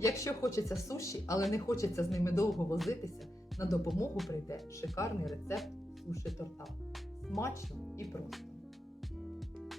Якщо хочеться суші, але не хочеться з ними довго возитися, на допомогу прийде шикарний рецепт суші торта. Смачно і просто.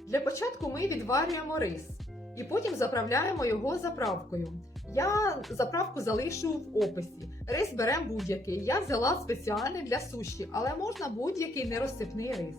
Для початку ми відварюємо рис і потім заправляємо його заправкою. Я заправку залишу в описі. Рис беремо будь-який. Я взяла спеціальний для суші, але можна будь-який нерозсипний рис.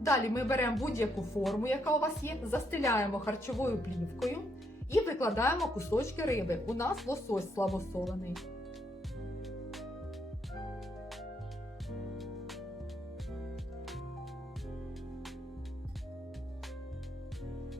Далі ми беремо будь-яку форму, яка у вас є, застеляємо харчовою плівкою і викладаємо кусочки риби. У нас лосось слабосолений.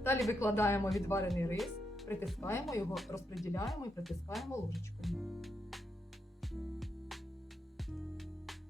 Далі викладаємо відварений рис, притискаємо його, розподіляємо і притискаємо ложечкою.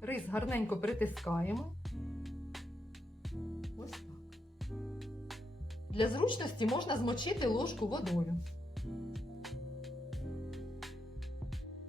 Рис гарненько притискаємо. Для зручності можна змочити ложку водою.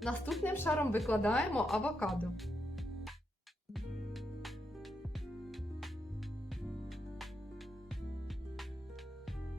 Наступним шаром викладаємо авокадо.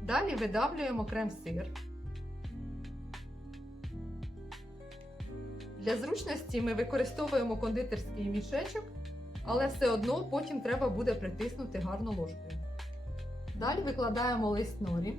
Далі видавлюємо крем-сир. Для зручності ми використовуємо кондитерський мішечок, але все одно потім треба буде притиснути гарно ложкою. Далі викладаємо лист норі.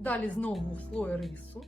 Далі знову слой рису.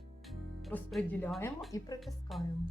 Розподіляємо і притискаємо.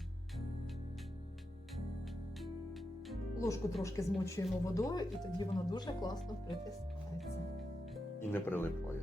Ложку трошки змочуємо водою, і тоді воно дуже класно притискається. І не прилипає.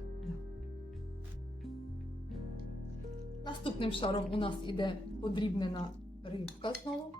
Наступним шаром у нас іде подрібнена рибка знову.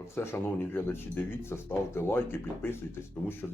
Оце, шановні глядачі, дивіться, ставте лайки, підписуйтесь, тому що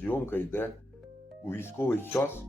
зйомка йде у військовий час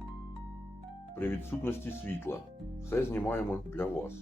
при відсутності світла. Все знімаємо для вас.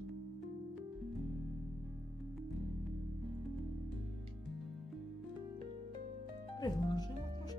Приглажуємо трошки.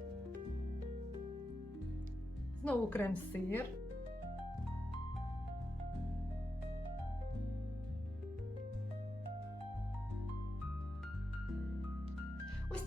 Знову крем-сир.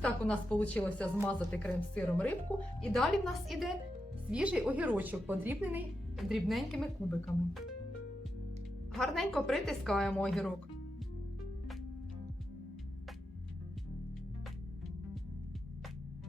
Так у нас вийшло змазати крем-сиром рибку. І далі в нас іде свіжий огірочок, подрібнений дрібненькими кубиками. Гарненько притискаємо огірок.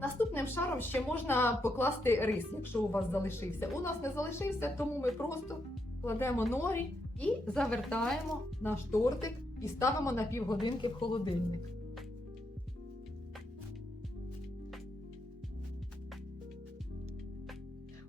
Наступним шаром ще можна покласти рис, якщо у вас залишився. У нас не залишився, тому ми просто кладемо норі і завертаємо наш тортик і ставимо на півгодинки в холодильник.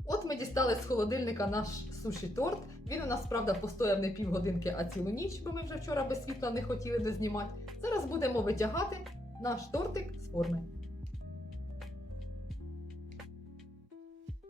От ми дістали з холодильника наш суші торт. Він у нас, правда, постояв не півгодинки, а цілу ніч, бо ми вже вчора без світла не хотіли дознімати. Зараз будемо витягати наш тортик з форми.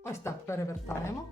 Ось так перевертаємо.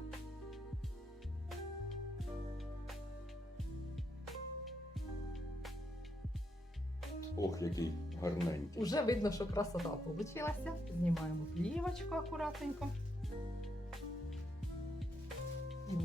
Ох, який гарненький. Уже видно, що красота вийшла. Знімаємо плівочку акуратненько.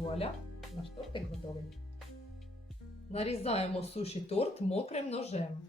Вуаля, наш тортик готовий. Нарізаємо суші торт мокрим ножем.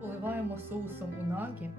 Поливаємо соусом унагі.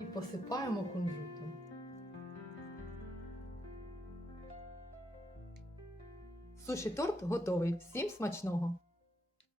і посипаємо кунжутом. Суші торт готовий. Всім смачного!